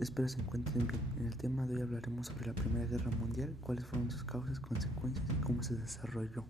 Espero se encuentren bien. En el tema de hoy hablaremos sobre la Primera Guerra Mundial, cuáles fueron sus causas, consecuencias y cómo se desarrolló.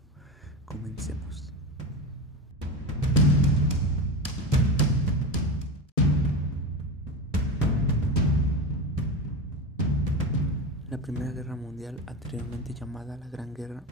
Comencemos. La Primera Guerra Mundial, anteriormente llamada la Gran Guerra,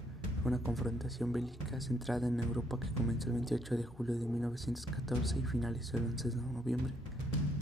fue una confrontación bélica centrada en Europa que comenzó el 28 de julio de 1914 y finalizó el 11 de noviembre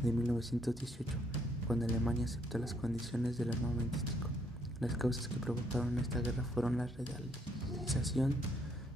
de 1918, cuando Alemania aceptó las condiciones del armamentístico. Las causas que provocaron esta guerra fueron la realización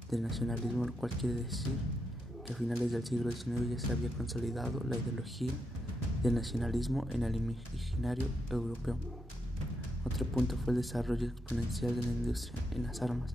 del nacionalismo, lo cual quiere decir que a finales del siglo XIX ya se había consolidado la ideología del nacionalismo en el imaginario europeo. Otro punto fue el desarrollo exponencial de la industria en las armas,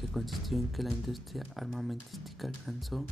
que consistió en que la industria armamentística alcanzó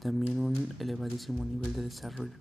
también un elevadísimo nivel de desarrollo,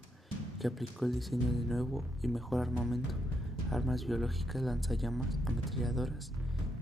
que aplicó el diseño de nuevo y mejor armamento, armas biológicas, lanzallamas, ametralladoras,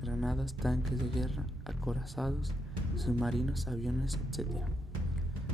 granadas, tanques de guerra, acorazados, submarinos, aviones, etc.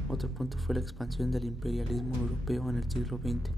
Otro punto fue la expansión del imperialismo europeo en el siglo XX.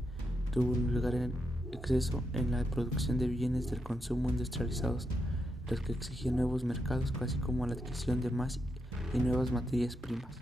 Tuvo lugar en exceso en la producción de bienes del consumo industrializados, los que exigían nuevos mercados, así como la adquisición de más y nuevas materias primas.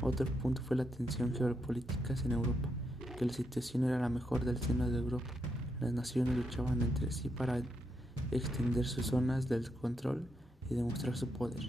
Otro punto fue la tensión geopolítica en Europa, que la situación era la mejor del seno de Europa. Las naciones luchaban entre sí para extender sus zonas del control y demostrar su poder.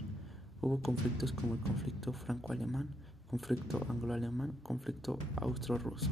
Hubo conflictos como el conflicto franco-alemán, conflicto anglo-alemán, conflicto austro-ruso.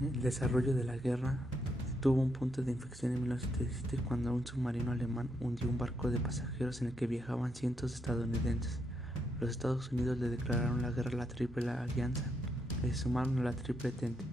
El desarrollo de la guerra tuvo un punto de inflexión en 1917 cuando un submarino alemán hundió un barco de pasajeros en el que viajaban cientos de estadounidenses. Los Estados Unidos le declararon la guerra a la Triple Alianza y se sumaron a la Triple Entente.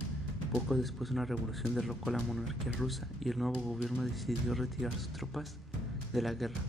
Poco después una revolución derrocó la monarquía rusa y el nuevo gobierno decidió retirar sus tropas de la guerra.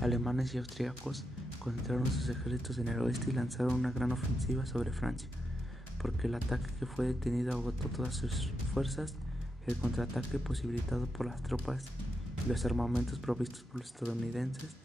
Alemanes y austríacos concentraron sus ejércitos en el oeste y lanzaron una gran ofensiva sobre Francia porque el ataque que fue detenido agotó todas sus fuerzas, el contraataque posibilitado por las tropas y los armamentos provistos por los estadounidenses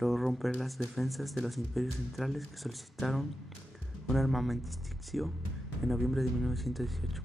logró romper las defensas de los imperios centrales que solicitaron un armamentístico en noviembre de 1918.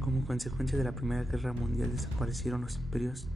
Como consecuencia de la Primera Guerra Mundial desaparecieron los imperios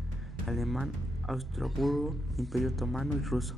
alemán, austroburgo, imperio otomano y ruso.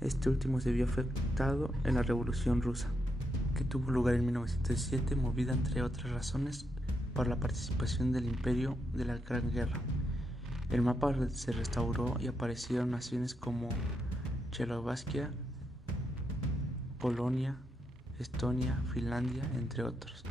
Este último se vio afectado en la Revolución Rusa que tuvo lugar en 1907, movida entre otras razones por la participación del imperio de la Gran Guerra. El mapa se restauró y aparecieron naciones como Checoslovaquia, Polonia, Estonia, Finlandia, entre otros.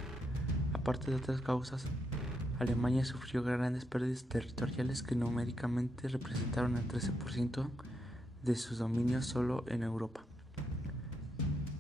Aparte de otras causas, Alemania sufrió grandes pérdidas territoriales que numéricamente representaron el 13% de sus dominios solo en Europa.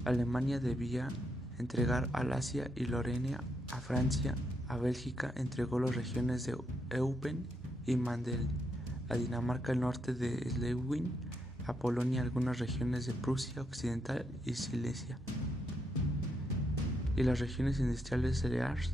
Alemania debía entregar Alasia y Lorena a Francia, a Bélgica entregó las regiones de Eupen y Mandel, a Dinamarca el norte de Schleswig, a Polonia algunas regiones de Prusia Occidental y Silesia, y las regiones industriales de Ars,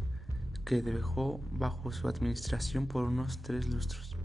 que dejó bajo su administración por unos tres lustros.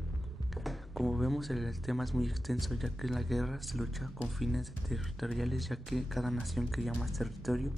Como vemos el tema es muy extenso ya que en la guerra se lucha con fines territoriales ya que cada nación quería más territorio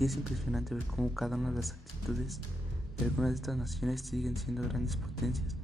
y es impresionante ver cómo cada una de las actitudes algunas de estas naciones siguen siendo grandes potencias,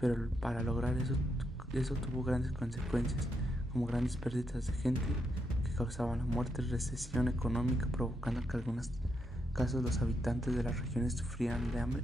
pero para lograr eso, eso tuvo grandes consecuencias, como grandes pérdidas de gente que causaban la muerte recesión económica, provocando que en algunos casos los habitantes de las regiones sufrían de hambre.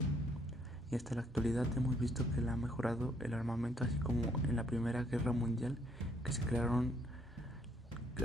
Y hasta la actualidad hemos visto que le ha mejorado el armamento, así como en la Primera Guerra Mundial, que se crearon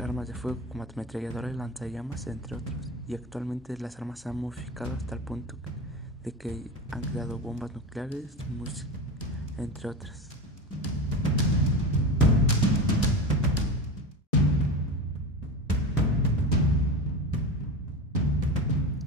armas de fuego como ametralladoras, lanzallamas, entre otros. Y actualmente las armas se han modificado hasta el punto de que han creado bombas nucleares, entre otras.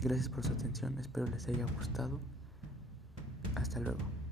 Gracias por su atención, espero les haya gustado. Hasta luego.